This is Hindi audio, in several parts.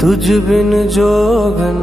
तुझ बिन जोगन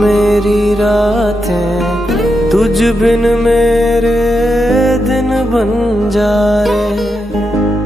मेरी रातें, तुझ बिन मेरे दिन बन जा रे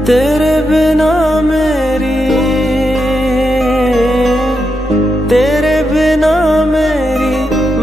तेरे बिना मेरी, तेरे बिना मेरी,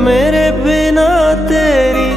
मेरे बिना तेरी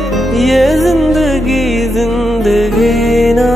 ये ज़िंदगी ज़िंदगी ना।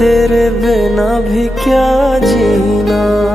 तेरे बिना भी क्या जीना?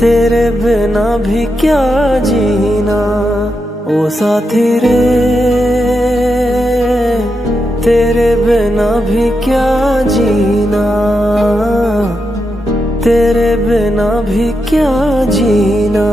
तेरे बिना भी क्या जीना? ओ साथी रे, तेरे बिना भी क्या जीना? तेरे बिना भी क्या जीना?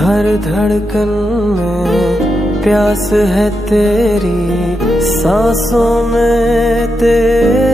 हर धड़कन में प्यास है तेरी, सांसों में तेरी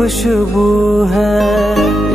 खुशबू है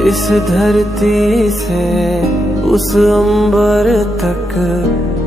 इस धरती से, उस अंबर तक।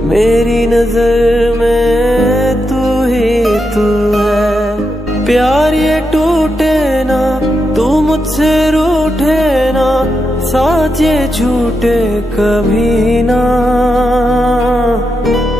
मेरी नज़र में तू ही तू है। प्यार ये टूटे ना, तू मुझसे रूठे ना, साथ झूठे कभी ना।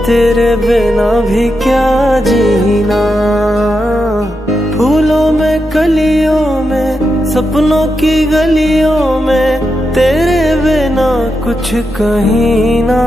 तेरे बिना भी क्या जीना? सपनों की गलियों में तेरे बिना कुछ कहीं ना।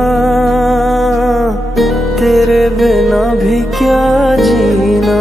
तेरे बिना भी क्या जीना?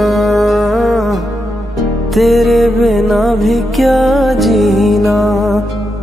तेरे बिना भी क्या जीना?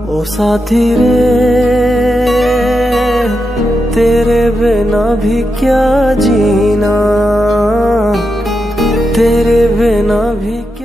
ओ साथी रे, तेरे बिना भी क्या जीना? तेरे बिना भी